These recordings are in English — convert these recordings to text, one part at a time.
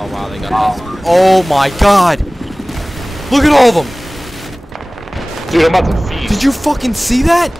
Oh wow, they got oh. this. Oh my god! Look at all of them! Dude, I'm about to feast. Did you fucking see that?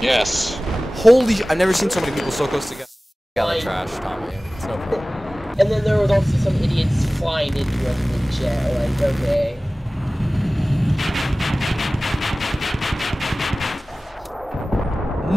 Yes. Holy! I've never seen so many people so close together. Got the trash, Tommy. It's no problem. And then there was also some idiots flying into us in the jet. Like, okay.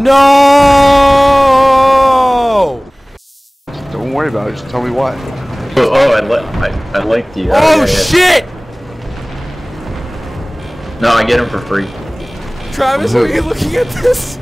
No! Don't worry about it. Just tell me why. Oh, oh I, li I, I like the. Uh, Oh yeah, yeah. shit! No, I get him for free. Travis, are you looking at this?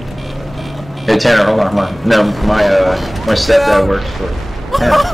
Hey Tanner, hold on, hold on. No, my uh, my stepdad works for. Tanner.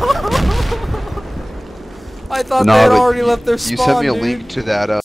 I thought No, they had but already left their spawn. You sent me a dude. link to that. Uh...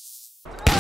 Oh,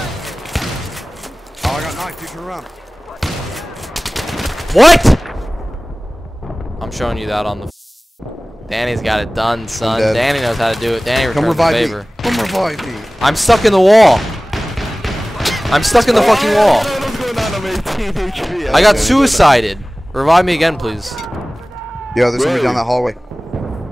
I got knifed. You can run. What? I'm showing you that on the. Danny's got it done, son. Danny knows how to do it. Danny Come returns the revive favor. me. Come revive me. I'm stuck in the wall. I'm stuck in the fucking oh, wall. I got suicided. Revive me again, please. Yo, there's somebody down that hallway.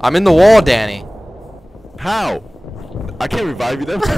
I'm in the wall, Danny. How? I can't revive you then.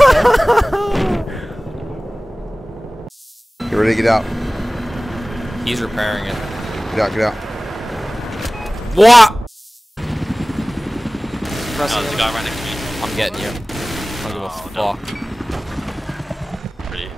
Get ready to get out. He's repairing it. Get out. Get out. What? No, oh, there's a guy right next to me. I'm getting you. I don't give a Oh, no. fuck. Pretty.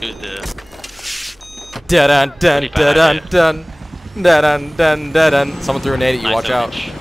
Who's this? Dun dun dun Pretty bad dun idea. dun dun dun dun dun dun. Someone threw a nade at you. Nice Watch out. image.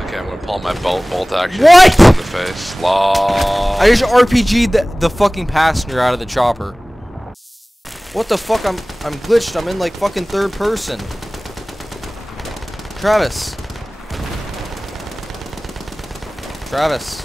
Okay, I'm gonna pull my bolt bolt action. What? In the face. Law. I just RPG'd the, the fucking passenger out of the chopper. What the fuck? I'm I'm glitched. I'm in like fucking third person. Travis. Travis.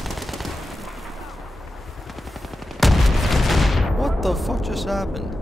What the fuck just happened?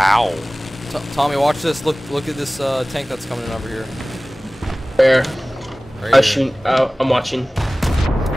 Ow. T Tommy, watch this. Look look at this uh, tank that's coming in over here. Where? Right I here. shoot. Uh, I'm watching.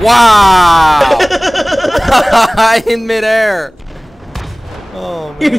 Wow! in midair. Oh man.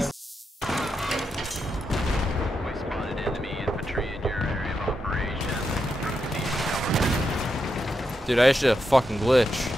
Dude, I just did a fucking glitch.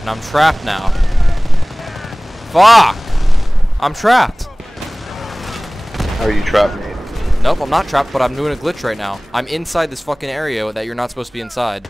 And I'm trapped now. Fuck! I'm trapped. How are you trapped, mate? Nope, I'm not trapped, but I'm doing a glitch right now. I'm inside this fucking area that you're not supposed to be inside.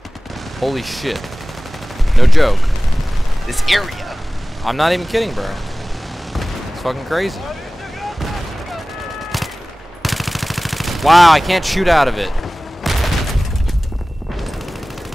Holy shit. No joke. This area. I'm not even kidding, bro. It's fucking crazy. Wow, I can't shoot out of it.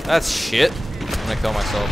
That's shit. I'm gonna kill myself.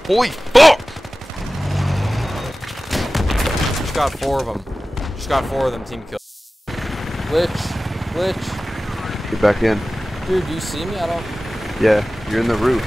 Holy fuck! Just got four of them. Just got four of them team kill. Glitch. Glitch. Get back in. Dude, do you see me? I don't... Yeah, you're in the roof.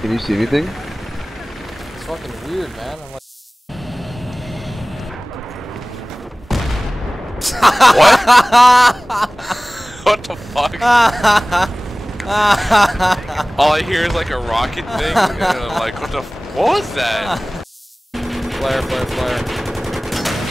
Can you see anything? It's fucking weird, man. I'm like... What what the fuck? All I hear is like a rocket thing, and I'm like, what the? F what was that? Flare, flare, flare.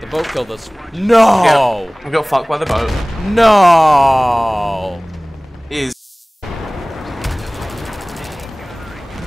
The boat killed us. No! we got fucked by the boat. No! Is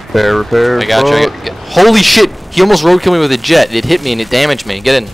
Repair, repair. I got you. I got, get- Holy shit! He almost road killed me with a jet. It hit me and it damaged me. Get in.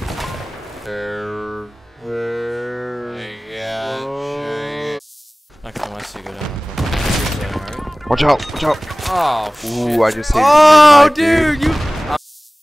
Watch out, watch out. Oh, shit. Ooh, I just hit Oh, you. dude, you.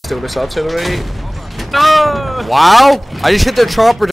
still this artillery. No. Wow! I just hit their chopper.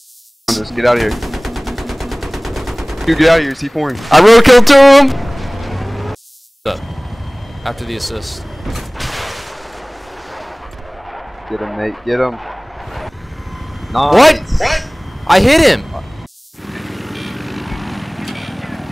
Just get out of here. Dude, get out of here. Is he pouring? I road kill two of them. After the assist. Get him, mate. Get him. Nice. What? I hit him.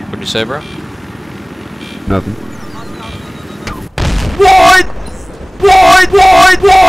What'd you say, bro? Nothing. Wide! Wide! Wide! Wide!